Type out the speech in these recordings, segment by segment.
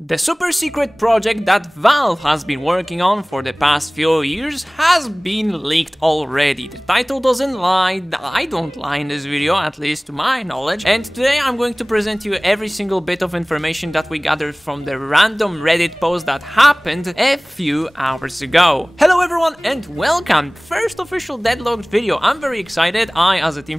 The super secret project that Valve has been working on for the past few years has been leaked already. The title doesn't lie, I don't lie in this video, at least to my knowledge, and today I'm going to present you every single bit of information that we gathered from the random Reddit post that happened a few hours ago. Hello everyone and welcome! First official Deadlocked video, I'm very excited, I as a Team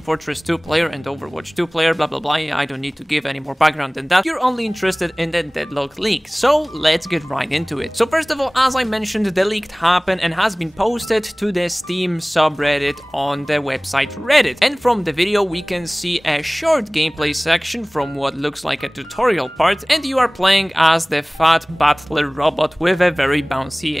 Fortress 2 player and Overwatch 2 player, blah blah blah, I don't need to give any more background than that, you're only interested in the Deadlocked leak. So let's get right into it. So first of all, as I mentioned, the leak happened and has been posted to the Steam subreddit on the website Reddit. And from the video, we can see a short gameplay section from what looks like a tutorial part, and you are playing as the fat battler robot with a very bouncy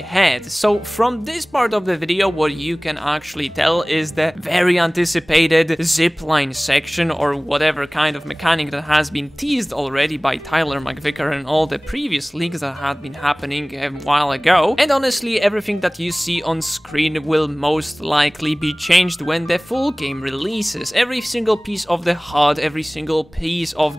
head. So from this part of the video, what you can actually tell is the very anticipated zipline section or whatever kind of mechanic that has been teased already by Tyler McVicker and all the previous leaks that had been happening a while ago. And honestly, everything that you see on screen will most likely be changed when the full game releases. Every single piece of the HUD, every single piece of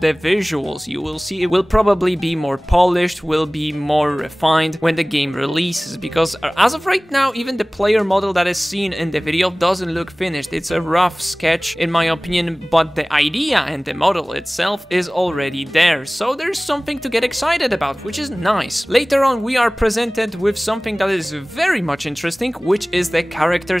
the visuals you will see it will probably be more polished, will be more refined when the game releases. Because uh, as of right now, even the player model that is seen in the video doesn't look finished. It's a rough sketch in my opinion, but the idea and the model itself is already there. So there's something to get excited about, which is nice. Later on, we are presented with something that is very much interesting, which is the character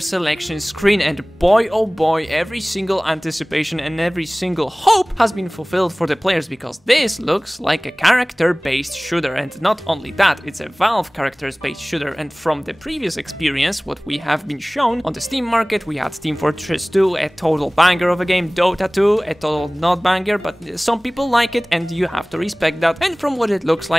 selection screen. And boy, oh boy, every single anticipation and every single hope has been fulfilled for the players because this looks like a character-based shooter. And not only that, it's a Valve characters-based shooter. And from the previous experience, what we have been shown on the Steam market, we had Steam Fortress 2, a total banger of a game, Dota 2, a total not banger, but some people like it and you have to respect that. And from what it looks like,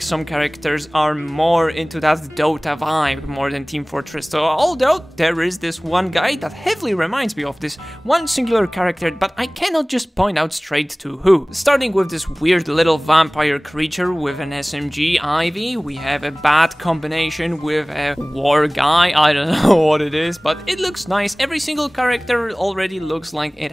some characters are more into that Dota vibe more than Team Fortress. So although there is this one guy that heavily reminds me of this one singular character, but I cannot just point out straight to who. Starting with this weird little vampire creature with an SMG Ivy, we have a bad combination with a war guy, I don't know what it is, but it looks nice. Every single character already looks like it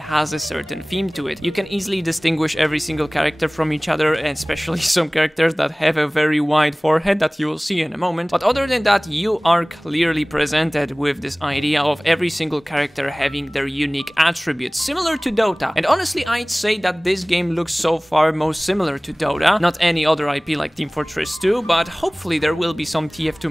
has a certain theme to it. You can easily distinguish every single character from each other, and especially some characters that have a very wide forehead that you will see in a moment. But other than that, you are clearly presented with this idea of every single character having their unique attributes, similar to Dota. And honestly, I'd say that this game looks so far most similar to Dota, not any other IP like Team Fortress 2, but hopefully there will be some TF2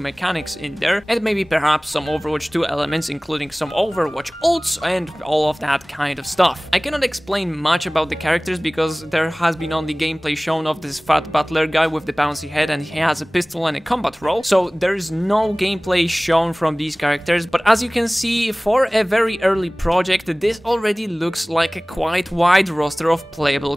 mechanics in there, and maybe perhaps some Overwatch 2 elements, including some Overwatch ults and all of that kind of stuff. I cannot explain much about the characters because there has been only gameplay shown of this fat butler guy with the bouncy head and he has a pistol and a combat role, so there is no gameplay shown from these characters, but as you can see, for a very early project, this already looks like a quite wide roster of playable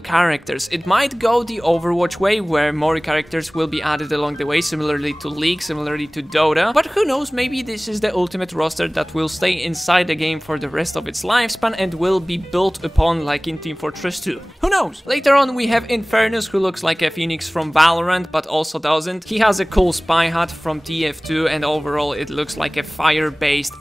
characters. It might go the Overwatch way, where more characters will be added along the way, similarly to League, similarly to Dota, but who knows, maybe this is the ultimate roster that will stay inside the game for the rest of its lifespan and will be built upon like in Team Fortress 2. Who knows? Later on we have Infernus who looks like a phoenix from Valorant but also doesn't. He has a cool spy hat from TF2 and overall it looks like a fire-based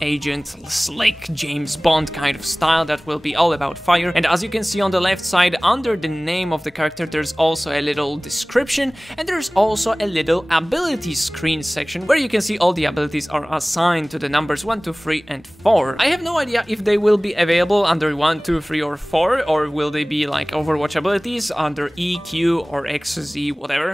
agent, slick James Bond kind of style that will be all about fire. And as you can see on the left side, under the name of the character, there's also a little description and there's also a little ability screen section where you can see all the abilities are assigned to the numbers 1, 2, 3 and 4. I have no idea if they will be available under 1, 2, 3 or 4 or will they be like Overwatch abilities under E, Q or X, Z, whatever.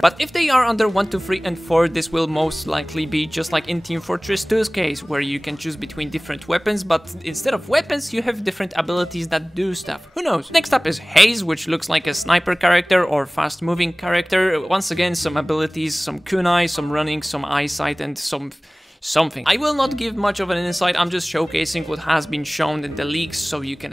But if they are under 1, 2, 3 and 4, this will most likely be just like in Team Fortress 2's case where you can choose between different weapons, but instead of weapons, you have different abilities that do stuff. Who knows? Next up is Haze, which looks like a sniper character or fast moving character. Once again, some abilities, some kunai, some running, some eyesight, and some something. I will not give much of an insight, I'm just showcasing what has been shown in the leaks so you can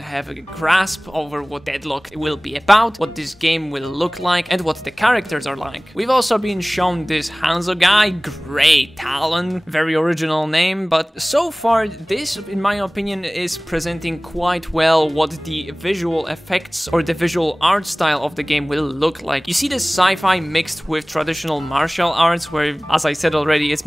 have a grasp over what Deadlock will be about, what this game will look like, and what the characters are like. We've also been shown this Hanzo guy, Grey Talon, very original name, but so far this, in my opinion, is presenting quite well what the visual effects or the visual art style of the game will look like. You see this sci-fi mixed with traditional martial arts where, as I said already, it's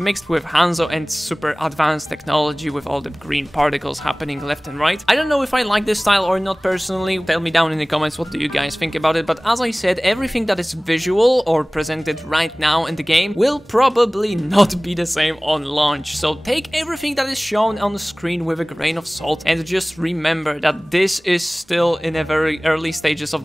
mixed with Hanzo and It's super advanced technology with all the green particles happening left and right. I don't know if I like this style or not personally. Tell me down in the comments what do you guys think about it. But as I said, everything that is visual or presented right now in the game will probably not be the same on launch. So take everything that is shown on the screen with a grain of salt and just remember that this is still in a very early stages of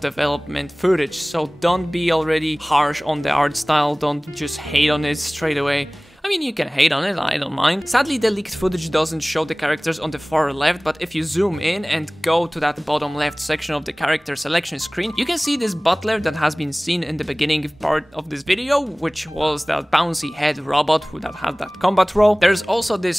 development footage. So don't be already harsh on the art style. Don't just hate on it straight away. I mean, you can hate on it, I don't mind. Sadly, the leaked footage doesn't show the characters on the far left, but if you zoom in and go to that bottom left section of the character selection screen, you can see this butler that has been seen in the beginning part of this video, which was that bouncy head robot who that had that combat role. There's also this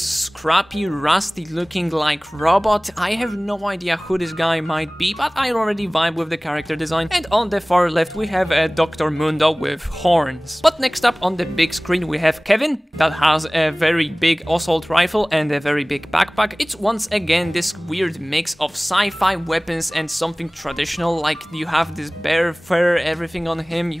scrappy, rusty looking like robot. I have no idea who this guy might be, but I already vibe with the character design. And on the far left, we have uh, a Dr. Mundo with horns. But next up on the big screen, we have Kelvin, that has a very big assault rifle and a very big backpack. It's once again this weird mix of sci-fi weapons and something traditional, like you have this bear fur, everything on him, you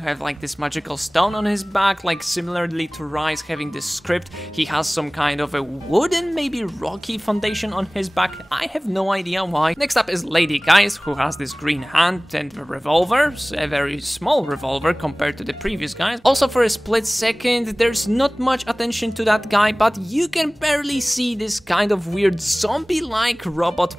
have like this magical stone on his back, like similarly to Rise having this script, he has some kind of a wooden, maybe rocky foundation on his back, I have no idea why. Next up is Lady Geist, who has this green hand and a revolver, a very small revolver compared to the previous guys. Also for a split second, there's not much attention attention to that guy, but you can barely see this kind of weird zombie-like robot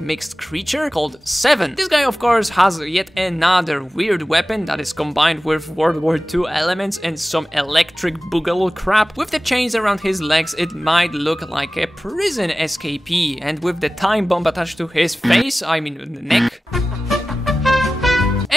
mixed creature called Seven. This guy of course has yet another weird weapon that is combined with World War II elements and some electric boogaloo crap. With the chains around his legs it might look like a prison escapee and with the time bomb attached to his face, I mean neck,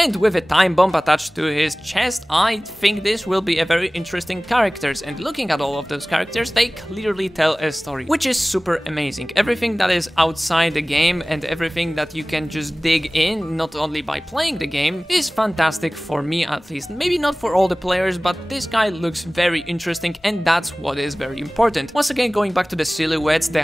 and with a time bomb attached to his chest, I think this will be a very interesting characters. And looking at all of those characters, they clearly tell a story, which is super amazing. Everything that is outside the game and everything that you can just dig in, not only by playing the game, is fantastic for me at least. Maybe not for all the players, but this guy looks very interesting and that's what is very important. Once again, going back to the silhouettes, the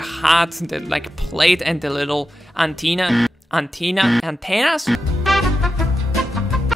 hat, the like plate and the little antenna, antenna, antennas?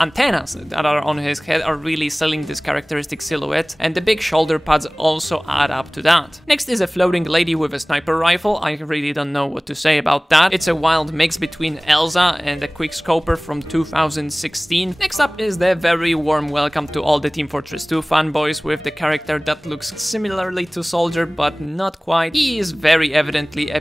Antennas that are on his head are really selling this characteristic silhouette, and the big shoulder pads also add up to that. Next is a floating lady with a sniper rifle, I really don't know what to say about that. It's a wild mix between Elsa and a quickscoper from 2016. Next up is the very warm welcome to all the Team Fortress 2 fanboys with the character that looks similarly to Soldier, but not quite. He is very evidently a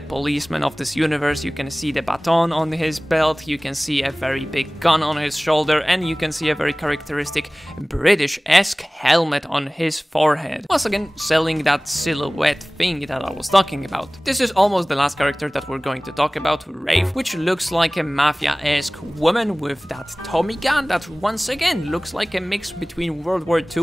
policeman of this universe, you can see the baton on his belt, you can see a very big gun on his shoulder, and you can see a very characteristic British-esque helmet on his forehead. Once again, selling that silhouette thing that I was talking about. This is almost the last character that we're going to talk about, Wraith, which looks like a mafia-esque woman with that Tommy gun that once again looks like a mix between World War II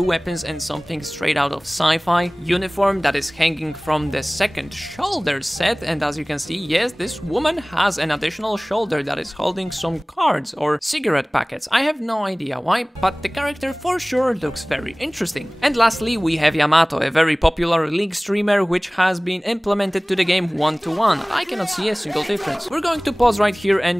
weapons and something straight out of sci-fi. Uniform that is hanging from the second shoulder set and as you can see, yes, this woman has an additional shoulder that is holding some cards or cigarette packets. I have no no idea why, but the character for sure looks very interesting. And lastly, we have Yamato, a very popular League streamer which has been implemented to the game one-to-one. -one. I cannot see a single difference. We're going to pause right here and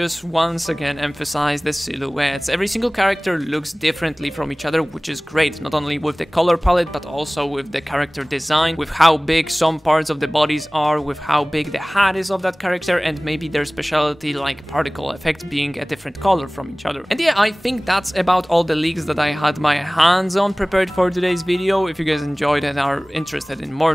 just once again emphasize the silhouettes. Every single character looks differently from each other, which is great, not only with the color palette, but also with the character design, with how big some parts of the bodies are, with how big the hat is of that character, and maybe their specialty like particle effect being a different color from each other. And yeah, I think that's about all the leaks that I had my hands on prepared for today's video. If you guys enjoyed and are interested in more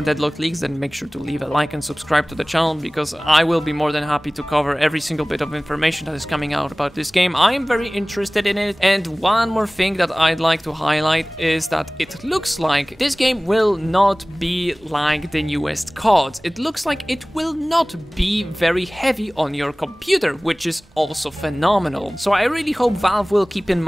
Deadlock leaks, then make sure to leave a like and subscribe to the channel because I will be more than happy to cover every single bit of information that is coming out about this game. I am very interested in it. And one more thing that I'd like to highlight is that it looks like this game will not be like the newest CODs. It looks like it will not be very heavy on your computer, which is also phenomenal. So I really hope Valve will keep in mind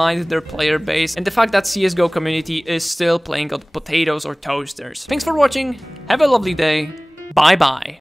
mind their player base and the fact that CSGO community is still playing on potatoes or toasters. Thanks for watching, have a lovely day, bye bye.